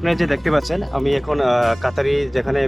আপনারা যে দেখতে পাচ্ছেন আমি এখন কাতারি যেখানে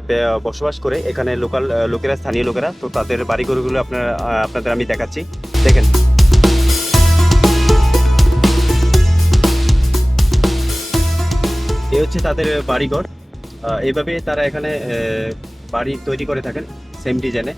বসবাস করে এখানে লোকাল লোকেরা স্থানীয় লোকেরা তো তাদের বাড়িঘরগুলো আপনার আপনাদের আমি দেখাচ্ছি। দেখেন। এই হচ্ছে তাদের বাড়িঘর। আহ, এইভাবে তারা এখানে বাড়ি তৈরি করে থাকেন সেম ডিজাইনে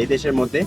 এই দেশের মধ্যে।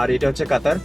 আর এটা হচ্ছে কাতার।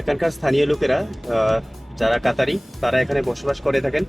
এখানকার স্থানীয় লোকেরা যারা কাতারি তারা এখানে বসবাস করে থাকেন।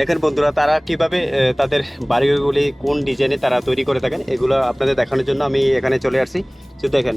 দেখেন বন্ধুরা, তারা কীভাবে তাদের বাড়িগুলি কোন ডিজাইনে তারা তৈরি করে থাকেন, এগুলো আপনাদের দেখানোর জন্য আমি এখানে চলে আসছি। তো দেখেন।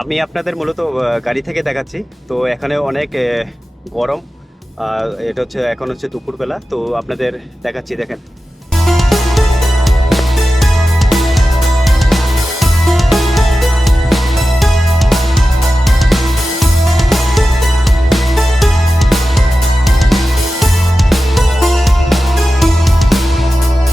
আমি আপনাদের মূলত গাড়ি থেকে দেখাচ্ছি। তো এখানে অনেক গরম এটা হচ্ছে এখন হচ্ছে দুপুরবেলা তো আপনাদের দেখাচ্ছি দেখেন।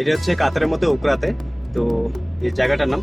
এটা হচ্ছে কাতারের মধ্যে উকরাতে তো এই জায়গাটার নাম।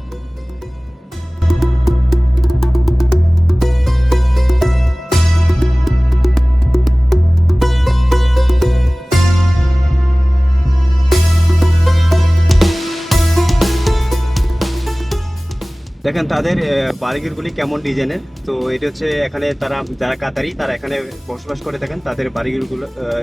দেখেন তাদের আহ, বাড়িঘরগুলি কেমন ডিজাইনের? তো এটা হচ্ছে এখানে তারা যারা কাতারি তারা এখানে বসবাস করে থাকেন। তাদের বাড়িঘরগুলো আহ,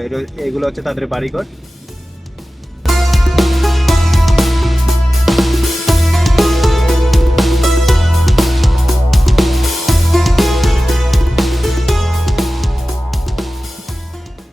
এগুলো হচ্ছে তাদের বাড়িঘর।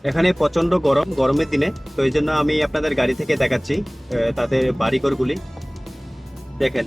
এখানে প্রচণ্ড গরম, গরমের দিনে। তো এই জন্য আমি আপনাদের গাড়ি থেকে দেখাচ্ছি তাদের বাড়িঘরগুলি। দেখেন।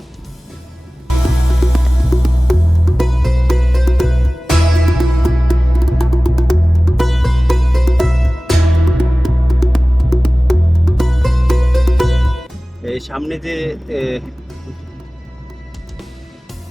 সামনে যে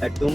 একদম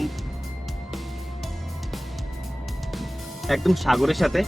একদম সাগরের সাথে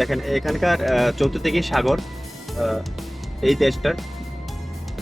দেখেন, এখানকার চতুর্দিকে সাগর এই দেশটার।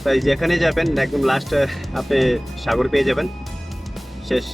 তাই যেখানে যাবেন, একদম লাস্ট আপনি সাগর পেয়ে যাবেন। শেষ।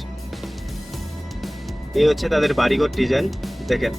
এই হচ্ছে তাদের বাড়িঘর ডিজাইন দেখেন।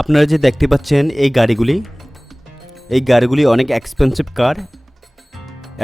আপনারা যে দেখতে পাচ্ছেন এই গাড়িগুলি এই গাড়িগুলি অনেক এক্সপেন্সিভ কার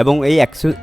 এবং এই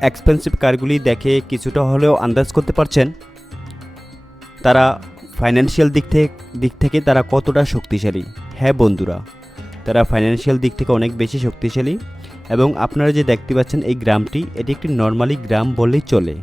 এক্সপেন্সিভ কারগুলি দেখে কিছুটা হলেও আন্দাজ করতে পারছেন তারা ফাইন্যান্সিয়াল দিক থেকে দিক থেকে তারা কতটা শক্তিশালী। হ্যাঁ বন্ধুরা, তারা ফাইন্যান্সিয়াল দিক থেকে অনেক বেশি শক্তিশালী এবং আপনারা যে দেখতে পাচ্ছেন এই গ্রামটি, এটি একটি নর্মালি গ্রাম বললেই চলে।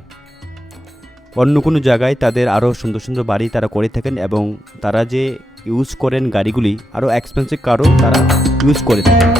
অন্য কোনো জায়গায় তাদের আরও সুন্দর সুন্দর বাড়ি তারা করে থাকেন এবং তারা যে ইউজ করেন গাড়িগুলি আরও এক্সপেন্সিভ কারও তারা ইউজ করে থাকেন।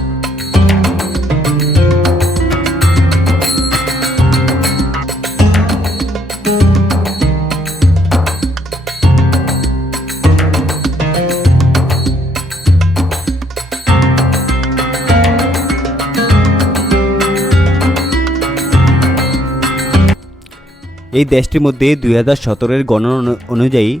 এই দেশটির মধ্যে দুই হাজার সতেরোর গণনা অনুযায়ী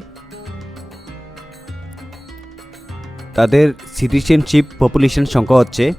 তাদের সিটিজেনশিপ পপুলেশন সংখ্যা হচ্ছে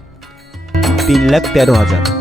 তিন লাখ তেরো হাজার।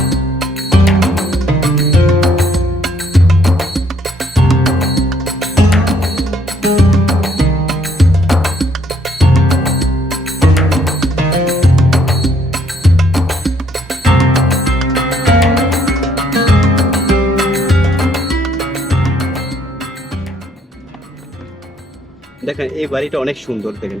দেখেন, এই বাড়িটা অনেক সুন্দর, দেখেন।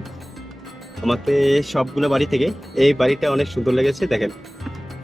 আমার তো সবগুলো বাড়ি থেকে এই বাড়িটা অনেক সুন্দর লেগেছে, দেখেন।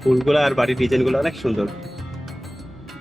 ফুলগুলো আর বাড়ির ডিজাইনগুলো অনেক সুন্দর।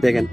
দেখেন।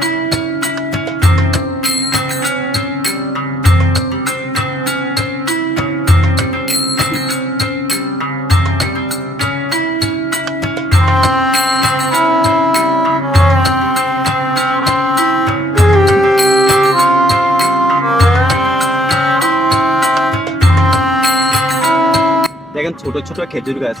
দেখেন ছোট ছোট খেজুর গাছ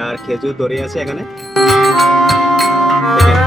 আর খেজুর ধরে আছে এখানে দেখেন।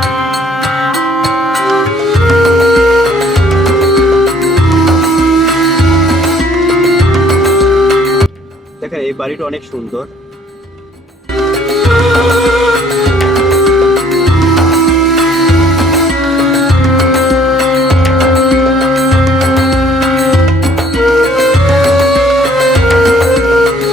দেখেন এই বাড়িটা অনেক সুন্দর